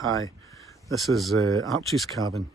Hi, this is uh, Archie's cabin,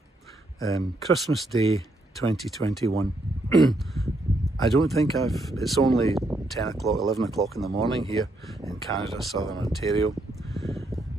um, Christmas Day 2021. I don't think I've, it's only 10 o'clock, 11 o'clock in the morning here in Canada, Southern Ontario,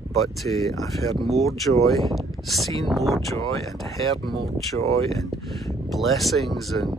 but uh, I've heard more joy, seen more joy, and heard more joy, and blessings, and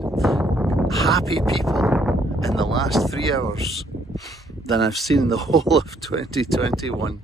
happy people in the last three hours than I've seen in the whole of 2021.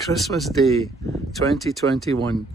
Christmas Day 2021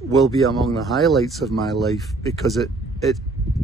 will be among the highlights of my life because it it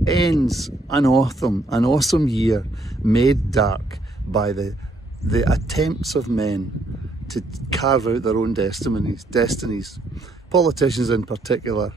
ends an awesome an awesome year made dark by the the attempts of men to carve out their own destinies destinies. Politicians in particular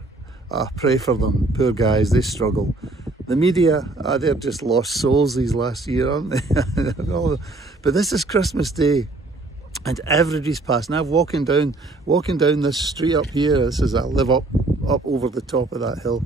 I pray for them. Poor guys they struggle. The media uh, they're just lost souls these last year aren't they? But this is Christmas Day and everybody's passing. I'm walking down, walking down this street up here. This is I live up, up over the top of that hill,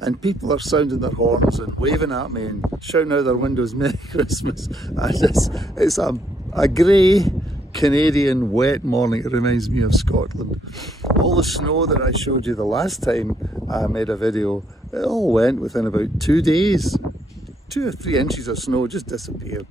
and people are sounding their horns and waving at me and shouting out their windows, "Merry Christmas!" It's a, a grey Canadian wet morning. It reminds me of Scotland. All the snow that I showed you the last time I made a video, it all went within about two days. Two or three inches of snow just disappeared.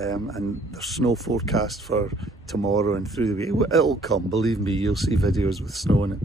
Um, and there's snow forecast for tomorrow and through the week. It'll come, believe me, you'll see videos with snow in it.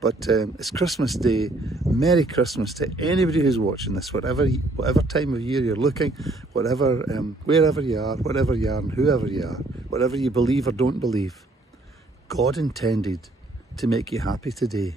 But um, it's Christmas Day. Merry Christmas to anybody who's watching this, whatever whatever time of year you're looking, whatever, um, wherever you are, whatever you are and whoever you are, whatever you believe or don't believe. God intended to make you happy today.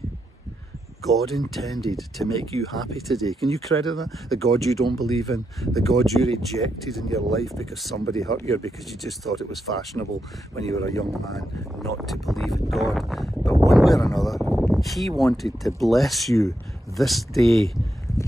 God intended to make you happy today. Can you credit that? The God you don't believe in, the God you rejected in your life because somebody hurt you or because you just thought it was fashionable when you were a young man not to believe in God. But one way or another, He wanted to bless you this day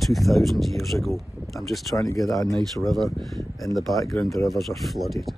2,000 years ago. I'm just trying to get a nice river in the background, the rivers are flooded.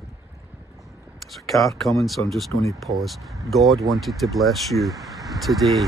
There's a car coming, so I'm just going to pause. God wanted to bless you today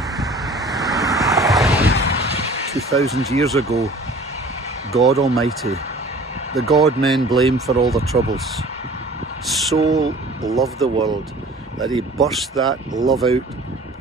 2,000 years ago, God Almighty, the God men blame for all their troubles, so loved the world that he burst that love out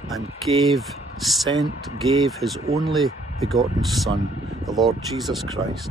and gave, sent, gave his only begotten Son, the Lord Jesus Christ,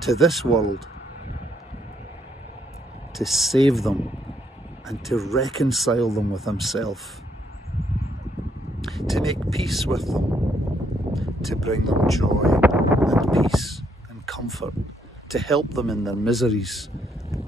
to this world to save them and to reconcile them with himself, to make peace with them to bring them joy and peace and comfort, to help them in their miseries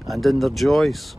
and in their joys,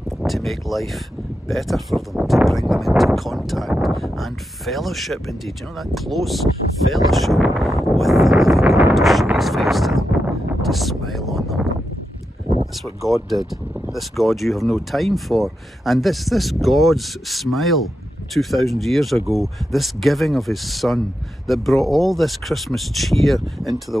to make life better for them, to bring them into contact and fellowship indeed. You know, that close fellowship with the living God, to show his face to them, to smile on them. That's what God did. This God you have no time for. And this, this God's smile 2,000 years ago, this giving of his son that brought all this Christmas cheer into the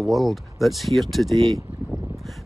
world that's here today.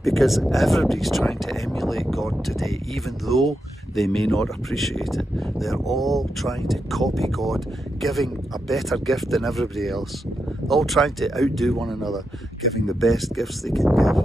Because everybody's trying to emulate God today, even though they may not appreciate it. They're all trying to copy God, giving a better gift than everybody else. All trying to outdo one another, giving the best gifts they can give.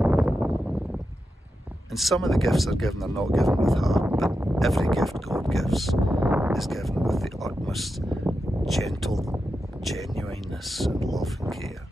And some of the gifts are given are not given with heart, but every gift God gives is given with the utmost gentle genuineness and love and care.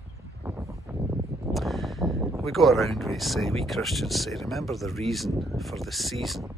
We go around, we say, we Christians say, remember the reason for the season.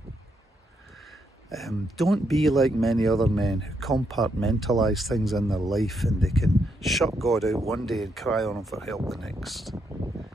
Um, don't be like many other men who compartmentalise things in their life and they can shut God out one day and cry on Him for help the next.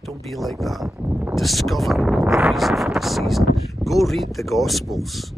Don't be like that. Discover the reason for the season. Go read the Gospels.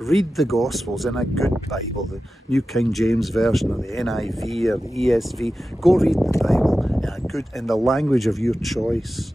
Read the Gospels in a good Bible, the New King James Version or the NIV or the ESV. Go read the Bible in a good in the language of your choice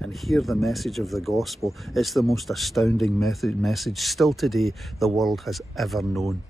and hear the message of the gospel. It's the most astounding message still today the world has ever known.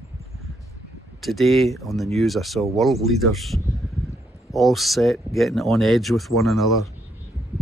Today on the news I saw world leaders all set getting on edge with one another.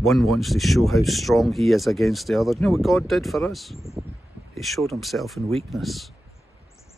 One wants to show how strong he is against the other. You know what God did for us? He showed himself in weakness.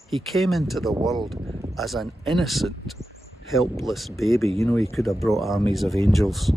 He came into the world as an innocent, helpless baby. You know, he could have brought armies of angels.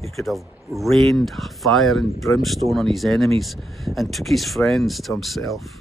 He could have rained fire and brimstone on his enemies and took his friends to himself.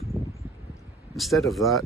Instead of that,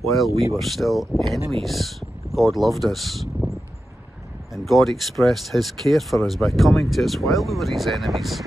while we were still enemies, God loved us. And God expressed his care for us by coming to us while we were his enemies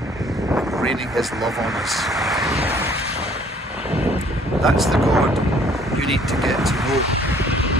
raining his love on us. That's the God you need to get to know.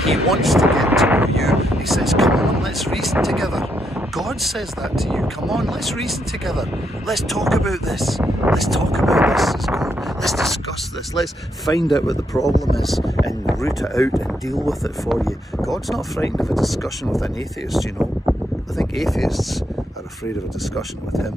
He wants to get to know you. He says, Come on, let's reason together. God says that to you. Come on, let's reason together. Let's talk about this. Let's talk about this, says God. Let's discuss this. Let's find out what the problem is and root it out and deal with it for you. God's not frightened of a discussion with an atheist, you know. I think atheists are afraid of a discussion with him.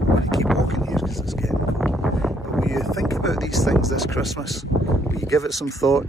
I'm going to keep walking here because it's getting you think about these things this Christmas? Will you give it some thought?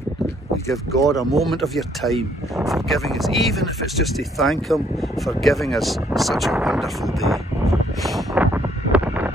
Will you give God a moment of your time for giving us, even if it's just to thank Him for giving us such a wonderful day?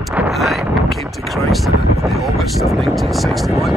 I came to Christ in the August of 1961.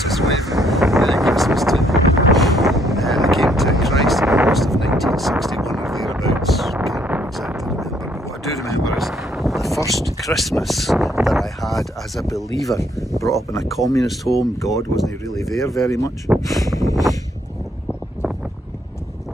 just wave Merry Christmas uh, I came to Christ in August of 1961 or thereabouts. Can't exactly remember, but what I do remember is the first Christmas that I had as a believer, brought up in a communist home. God wasn't really there very much.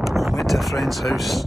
I went to a friend's house,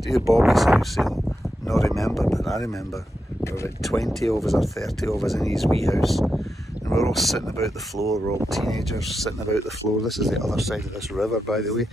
dear Bobby's house. He'll not remember, but I remember. There were about 20 of us or 30 of us in his wee house. And we were all sitting about the floor, we're all teenagers sitting about the floor. This is the other side of this river, by the way.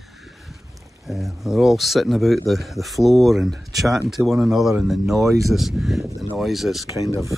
Uh, they're all sitting about the, the floor and chatting to one another and the noises, the noises kind of,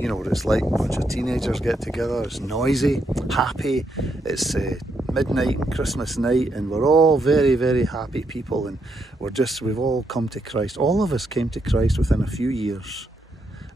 you know what it's like, a bunch of teenagers get together, it's noisy, happy, it's uh, midnight and Christmas night and we're all very, very happy people and we're just, we've all come to Christ. All of us came to Christ within a few years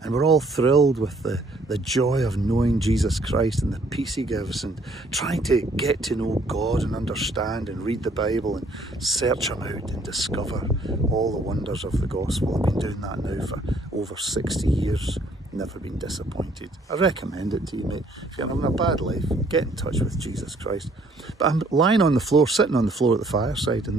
and we're all thrilled with the, the joy of knowing Jesus Christ and the peace he gives and trying to get to know God and understand and read the Bible and search him out and discover all the wonders of the gospel. I've been doing that now for over 60 years never been disappointed. I recommend it to you, mate. If you're having a bad life, get in touch with Jesus Christ. But I'm lying on the floor, sitting on the floor at the fireside, and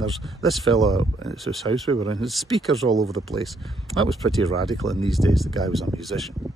there's this fellow, it's his house we were in, his speakers all over the place. That was pretty radical in these days. The guy was a musician.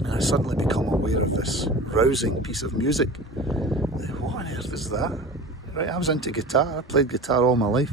And I suddenly become aware of this rousing piece of music. What on earth is that? Right, I was into guitar. I played guitar all my life.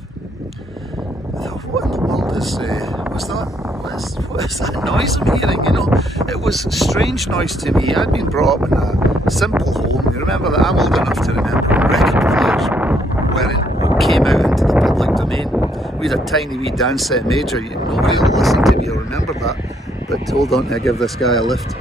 What in the world is, uh, what's that? What is, what is that noise I'm hearing? You know, it was strange noise to me. I'd been brought up in a simple home. You remember that I'm old enough to remember record players where it came out into the public domain. We had a tiny wee Dansette Major. Nobody will listen to me or remember that. But hold on, I give this guy a lift.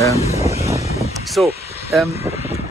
Um, so, um,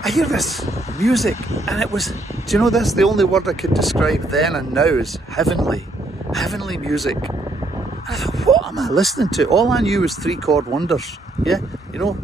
I hear this music and it was, do you know this? The only word I could describe then and now is heavenly. Heavenly music. And I thought, what am I listening to? All I knew was three chord wonders. Yeah, you know,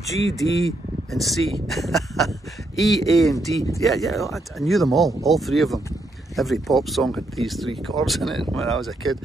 G, D, and C. e, A, and D. Yeah, yeah, I, knew them all, all three of them. Every pop song had these three chords in it when I was a kid.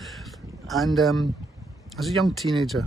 And um, as a young teenager,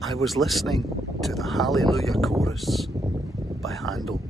I was listening to the Hallelujah Chorus by Handel,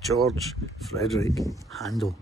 George Frederick Handel.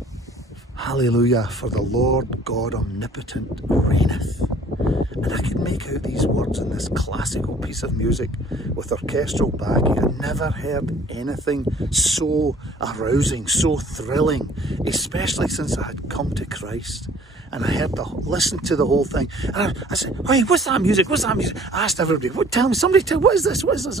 Hallelujah, for the Lord God omnipotent reigneth. And I could make out these words in this classical piece of music with orchestral backing. I'd never heard anything so arousing, so thrilling, especially since I had come to Christ. And I heard the listened to the whole thing. And I, I said, Hey, what's that music? What's that music? I asked everybody, what tell me, somebody tell what is this? What is this?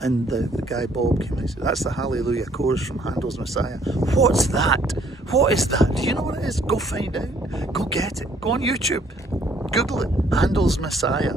And the, the guy Bob came and said, That's the Hallelujah chorus from Handel's Messiah. What's that? What is that? Do you know what it is? Go find out. Go get it. Go on YouTube. Google it. Handel's Messiah.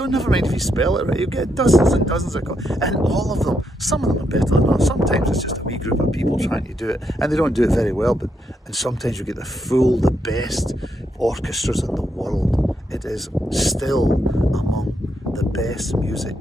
Don't never mind if you spell it right. You get dozens and dozens of calls, and all of them. Some of them are better than others. Sometimes it's just a wee group of people trying to do it, and they don't do it very well. But and sometimes you get the full, the best orchestras in the world. It is still among the best music,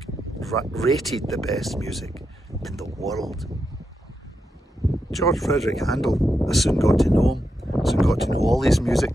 rated the best music in the world. George Frederick Handel, I soon got to know him, soon got to know all his music.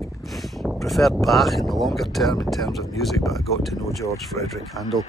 Preferred Bach in the longer term in terms of music, but I got to know George Frederick Handel.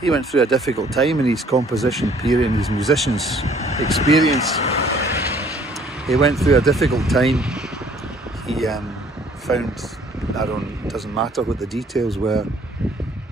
He went through a difficult time in his composition period, in his musician's experience. He went through a difficult time. He um, found, I don't, doesn't matter what the details were,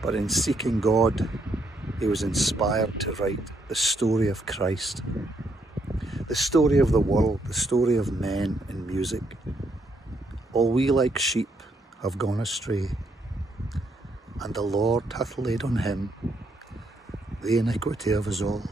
But in seeking God, he was inspired to write the story of Christ, the story of the world, the story of men in music. All we like sheep have gone astray, and the Lord hath laid on him the iniquity of us all.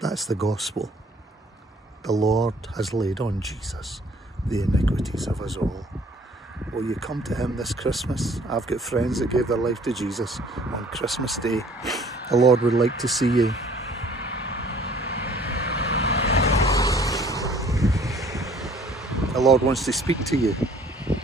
That's the gospel. The Lord has laid on Jesus the iniquities of us all. Will you come to Him this Christmas? I've got friends that gave their life to Jesus on Christmas Day. The Lord would like to see you. Lord wants to speak to you.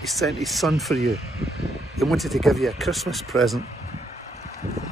He sent His Son for you. He wanted to give you a Christmas present.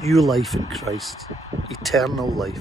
New life in Christ. Eternal life.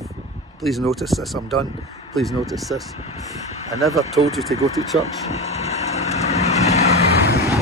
Please notice this. I'm done. Please notice this. I never told you to go to church.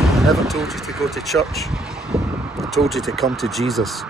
I never told you to go to church. I told you to come to Jesus.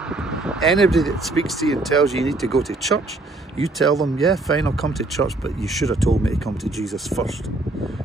Anybody that speaks to you and tells you you need to go to church, you tell them, yeah, fine, I'll come to church, but you should have told me to come to Jesus first.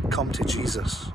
Come to Jesus.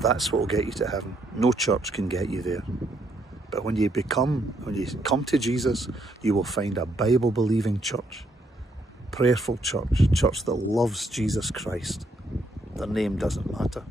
That's what will get you to heaven. No church can get you there. But when you become, when you come to Jesus, you will find a Bible believing church prayerful church, church that loves Jesus Christ. Their name doesn't matter.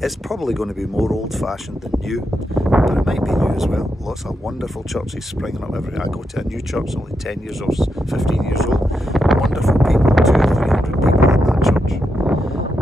It's probably going to be more old fashioned than new, but it might be new as well. Lots of wonderful churches springing up every I go to a new church, only 10 years old, 15 years old. Wonderful people, two or three hundred people in that church.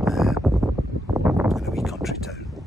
Um, in a wee country town.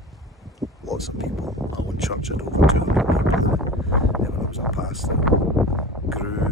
Lots of people. My own church had over 200 people in it when I was a pastor. Grew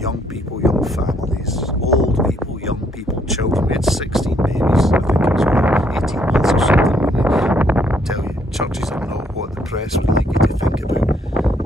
young people, young families, old people, young people, children. We had 16 babies, I think it was 18 months or something. I tell you, churches are not what the press would like you to think about.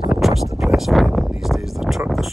Don't trust the press very much these days. They're, tr- they're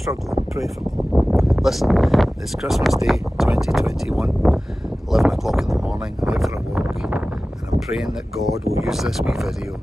Listen, it's Christmas Day 2021, 11 o'clock in the morning. I'm out for a walk and I'm praying that God will use this wee video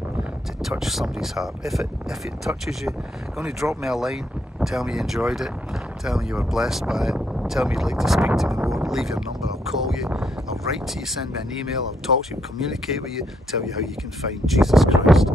to touch somebody's heart. If it if it touches you, only drop me a line, tell me you enjoyed it, tell me you were blessed by it, tell me you'd like to speak to me more, leave your number, I'll call you, I'll write to you, send me an email, I'll talk to you, communicate with you, tell you how you can find Jesus Christ.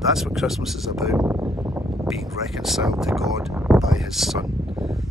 That's what Christmas is about. Being reconciled to God by his Son.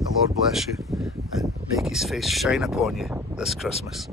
The Lord bless you and make his face shine upon you this Christmas.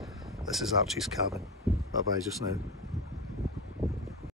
This is Archie's cabin. Bye bye just now.